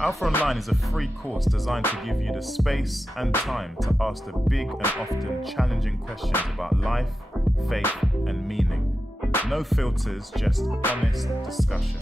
Alpha Online is a free course designed to give you the space and time to ask the big and often challenging questions about life, faith, and meaning. No filters, just honest discussion.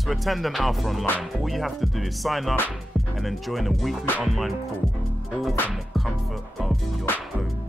To attend an Alpha Online, all you have to do is sign up and then join a weekly online call, all from the comfort of your home.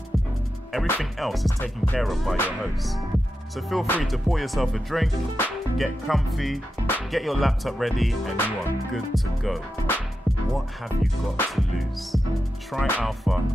Everything else is taken care of by your host. So feel free to pour yourself a drink, get comfy, get your laptop ready, and you are good to go. What have you got to lose? Try Alpha.